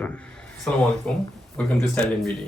আসসালামু আলাইকুম। Welcome to Style and BD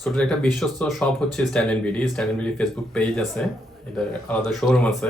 so একটা বিশ্বস্ত শপ হচ্ছে Style and BD Style and BD Facebook page আছে। এটা আলাদা শোরুম আছে।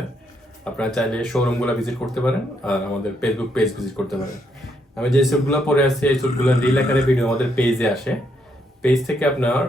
আপনারা চাইলে শোরুমগুলো ভিজিট করতে পারেন আর আমাদের ফেসবুক পেজ ভিজিট করতে পারেন। আমি যে স্যুটগুলো পরে আছি, এই স্যুটগুলো রিল আকারে ভিডিও আমাদের পেজে আসে। পেজ থেকে আপনার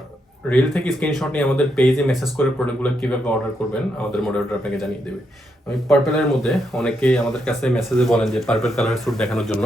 রিল থেকে স্ক্রিনশট নিয়ে আমাদের পেজে মেসেজ করে প্রোডাক্টগুলো কীভাবে অর্ডার করবেন, আমাদের মডেলটা আপনাকে জানিয়ে দেবে। আমি পার্পেলের মধ্যে অনেকেই আমাদের কাছে মেসেজে বলেন যে পার্পেল কালারের স্যুট দেখানোর জন্য।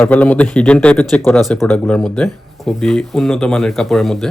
পার্পেলের মধ্যে হিডেন টাইপের চেক করা আছে প্রোডাক্টগুলোর মধ্যে। খুবই উন্নত মানের কাপড়ের মধ্যে।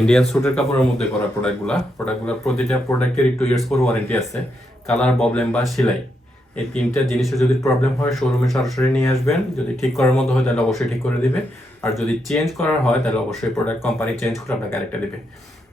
ইন্ডিয়ান স্যুটের কাপড়ের মধ্যে করা প্রোডাক্টগুলো প্রোডাক্টগুলোর প্রতিটা প্রোডাক্টের টু ইয়ার্স পর ওয়ারেন্টি আছে। কালার প্রবলেম বা সেলাই। এই তিনটা জিনিসের যদি প্রবলেম হয় শোরুমে সরাসরি নিয়ে আসবেন। যদি ঠিক করার মতো হয়, তাহলে অবশ্যই ঠিক করে দিবে। আর যদি চেঞ্জ করার হয়, তাহলে অবশ্যই প্রোডাক্ট কোম্পানি চেঞ্জ করে আপনাকে আরেকটা দিবে।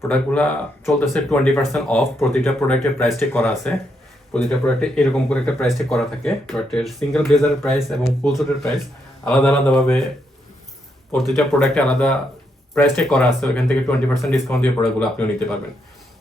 প্রোডাক্টগুলো চলতেছে টোয়েন্টি পার্সেন্ট অফ প্রতিটা প্রোডাক্টের প্রাইস টেক করা আছে। প্রতিটা প্রোডাক্টে এরকম করে একটা প্রাইস টেক করা থাকে। প্রোডাক্টের সিঙ্গেল ব্লেজারের প্রাইস এবং ফুল সুটের প্রাইস আলাদা আলাদাভাবে প্রতিটা প্রোডাক্টে আলাদা প্রাইস করা আছে, ওখান থেকে টোয়েন্টি পার্সেন্ট ডিসকাউন্ট দিয়ে প্রোডাক্টগুলো আপনিও নিতে পারবেন।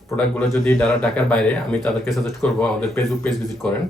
প্রোডাক্টগুলো যদি যারা ঢাকার বাইরে, আমি তাদেরকে সাজেস্ট করব, আমাদের ফেসবুক পেজ ভিজিট করেন।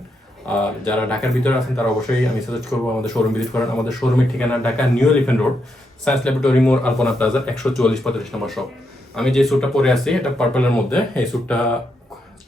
আর যারা ঢাকার ভিতরে আছেন, তারা অবশ্যই আমি সাজেস্ট করব, আমাদের শোরুম ভিজিট করেন। আমাদের শোরুমের ঠিকানা Dhaka New Elephant Road Science Laboratory মোড়, আলপনা প্লাজা একশো চুয়াল্লিশ পঁয়তাল্লিশ নম্বর শপ আমি যে স্যুটটা পরে আছি, এটা পার্পলের মধ্যে। এই স্যুটটা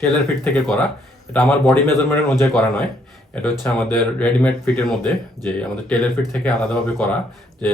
টেলার ফিট থেকে করা। এটা আমার বডি মেজারমেন্টের অনুযায়ী করা নয়। এটা হচ্ছে আমাদের রেডিমেড ফিটের মধ্যে, যে আমাদের টেলের ফিট থেকে আলাদাভাবে করা, যে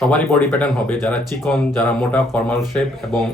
সবারই বডি প্যাটার্ন হবে, যারা চিকন, যারা মোটা ফর্মাল শেপ এবং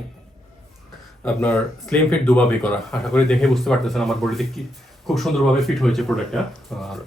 আপনার স্লিম ফিট দুভাবেই করা। আশা করি দেখে বুঝতে পারতেছেন আমার বডিতে কি খুব সুন্দরভাবে ফিট হয়েছে প্রোডাক্টটা আর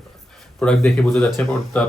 প্রোডাক্ট দেখে বোঝা যাচ্ছে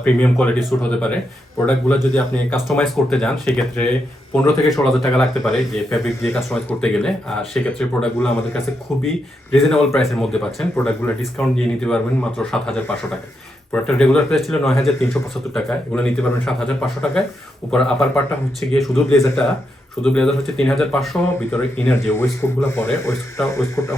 প্রিমিয়াম কোয়ালিটি স্যুট হতে পারে। প্রোডাক্টগুলো যদি আপনি কাস্টমাইজ করতে যান, সেক্ষেত্রে পনেরো থেকে ষোলো হাজার টাকা লাগতে পারে যে ফ্যাব্রিক দিয়ে কাস্টমাইজ করতে গেলে। আর সেক্ষেত্রে প্রোডাক্টগুলো আমাদের কাছে খুবই রিজনেবল প্রাইসের মধ্যে পাচ্ছেন। প্রোডাক্টগুলো ডিসকাউন্ট দিয়ে নিতে পারবেন মাত্র সাত হাজার পাঁচশো টাকা প্রোডাক্টের রেগুলার প্রাইস ছিল নয় হাজার তিনশো পঁচাত্তর টাকা এগুলো নিতে পারবেন সাত হাজার পাঁচশো টাকায়। উপর আপার পার্টটা হচ্ছে গিয়ে শুধু ব্লেজারটা শুধু ব্লেজার হচ্ছে তিন হাজার পাঁচশো ভিতরে ইনার যে ওয়েস্ট কোটগুলো পরে ওয়েস্টটা ওয়েস্ট কোটটা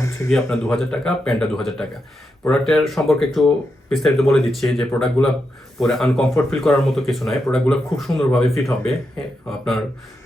হচ্ছে গিয়ে আপনার দু হাজার টাকা প্যান্টটা দু হাজার টাকা। প্রোডাক্টের সম্পর্কে একটু বিস্তারিত বলে দিচ্ছি যে প্রোডাক্টগুলো পরে আনকমফোর্ট ফিল করার মতো কিছু নয় প্রোডাক্টগুলো খুব সুন্দরভাবে ফিট হবে। হ্যাঁ, আপনার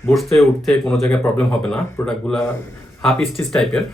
বসতে উঠতে কোনো জায়গায় প্রবলেম হবে না। প্রোডাক্টগুলো হাফ স্টিচ টাইপের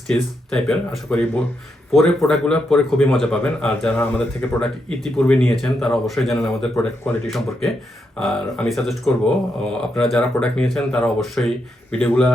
স্টিচ টাইপের আশা করি পরে প্রোডাক্টগুলো পরে খুবই মজা পাবেন। আর যারা আমাদের থেকে প্রোডাক্ট ইতিপূর্বে নিয়েছেন, তারা অবশ্যই জানেন আমাদের প্রোডাক্ট কোয়ালিটি সম্পর্কে। আর আমি সাজেস্ট করব আপনারা যারা প্রোডাক্ট নিয়েছেন, তারা অবশ্যই ভিডিওগুলো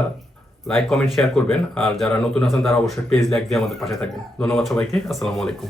লাইক কমেন্ট শেয়ার করবেন। আর যারা নতুন আছেন, তারা অবশ্যই পেজ লাইক দিয়ে আমাদের পাশে থাকবেন। ধন্যবাদ সবাইকে। আসসালামু আলাইকুম।